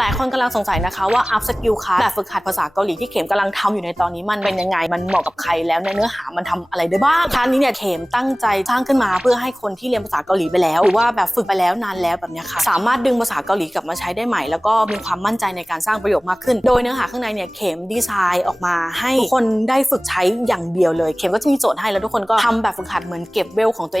หลายคนกำลังสงสัยนะคะว่า up skill class แบบฝึกหัดภาษาเกาหลีที่เข็มกำลังทำอยู่ในตอนนี้มันเป็นยังไง มันเหมาะกับใครแล้วในเนื้อหามันทำอะไรได้บ้างครั้งนี้เนี่ยเข็มตั้งใจสร้างขึ้นมาเพื่อให้คนที่เรียนภาษาเกาหลีไปแล้ว หรือว่าแบบฝึกไปแล้วนานแล้วแบบนี้ค่ะ สามารถดึงภาษาเกาหลีกลับมาใช้ได้ใหม่ แล้วก็มีความมั่นใจในการสร้างประโยคมากขึ้น โดยเนื้อหาข้างในเนี่ยเข็มดีไซน์ออกมาให้ทุกคนได้ฝึกใช้อย่างเดียวเลย เข็มก็จะมีโจทย์ให้แล้วทุกคนก็ทำแบบฝึกหัดเหมือนเก็บเวลของตัว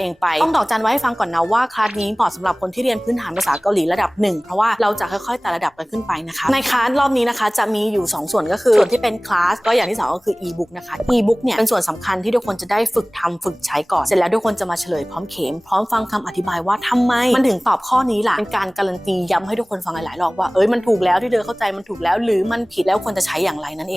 เองไป ต้องดอกจันไว้ให้ฟังก่อนนะว่าคลาสนี้เหมาะสำหรับคนที่เรียนพื้นฐานภาษาเกาหลีระดับหนึ่งเพราะว่าเราจะค่อยๆแต่ระดับกันขึ้นไปนะคะ ในคลาสรอบนี้นะคะจะมีอยู่ 2 ส่วนก็คือ ส่วนที่เป็นคลาสก็อย่างที่สองก็คือ e-book นะคะ e-book เนี่ยเป็นส่วนสำคัญที่ทุกคนจะได้ฝึกทำฝึกใช้ก่อน เสร็จแล้วทุกคนจะมาเฉลยพร้อมเข็มพร้อมฟังคำอธิบายว่าทำไม มันถึงตอบข้อนี้ล่ะ เป็นการการันตีย้ำให้ทุกคนฟังหลายๆรอบว่าเอ้ยมันถูกแล้วที่เธอเข้าใจมันถูกแล้ว หรือมันผิดแล้วควรจะใช้อย่างไรนั่นเอ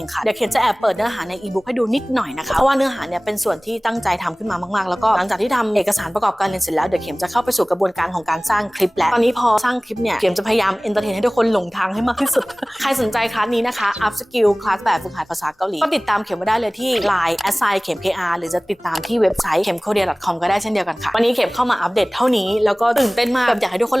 งค่ะเดี๋ยวเข็มจะแอบเปิดเนื้อหาใน e-book ให้ดูนิดหน่อยนะคะเพราะว่าเนื้อหาเนี่ยเป็นส่วนที่ตั้งใจทำขึ้นมามากๆ แล้วก็หลังจากที่ทำเอกสารประกอบการเรียนเสร็จแล้วเดี๋ยวเข็มจะเข้าไปสู่กระบวนการของการสร้างคลิปแล้วตอนนี้พอสร้างคลิปเนี่ยเข็มจะพยายามเอนเตอร์เทนให้ทุกคนหลงทางให้มากที่สุด ใครสนใจคลาสนี้นะคะ up skill คลาสแบบฝึกหัดภาษาเกาหลี ก็ติดตามเข็มมาได้เลยที่ Line assign เข็ม KR หรือจะติดตามที่เว็บไซต์เข็ม korea com ก็ได้เช่นเดียวกันค่ะ วันนี้เข็มเข้ามาอัปเดตเท่านี้ แล้วก็ตื่นเต้นมากแบบอยากให้ทุกคน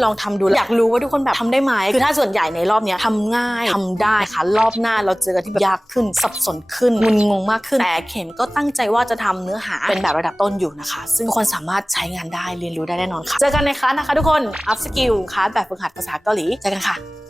ลองทำดูอยากรู้ว่าทุกคนแบบทำได้ไหมคือถ้าส่วนใหญ่ในรอบนี้ทำง่ายทำได้ค่ะรอบหน้าเราเจอกันที่แบบยากขึ้นสับสนขึ้นงุนงงมากขึ้นแต่เข็มก็ตั้งใจว่าจะทำเนื้อหาเป็นแบบระดับต้นอยู่นะคะ ซึ่งทุกคนสามารถใช้งานได้เรียนรู้ได้แน่นอนค่ะ เจอกันในคลาสนะคะทุกคน up skill คลาสแบบฝึกหัดภาษาเกาหลีเจอกันค่ะ